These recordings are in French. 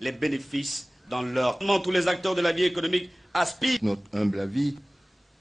les bénéfices dans leur... Tous les acteurs de la vie économique aspirent... Notre humble avis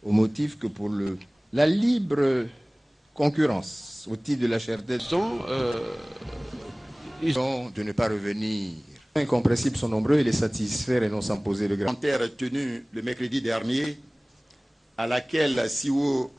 au motif que pour le, la libre concurrence au titre de la cherté euh, ils ont de ne pas revenir. Incompréhensibles sont nombreux et les satisfaire et non sans poser de grand. tenu le mercredi dernier à laquelle la CEO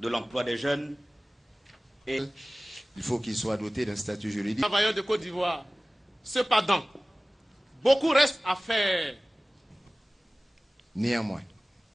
de l'emploi des jeunes et il faut qu'ils soient dotés d'un statut juridique. Travailleurs de Côte d'Ivoire, cependant, beaucoup reste à faire. Néanmoins,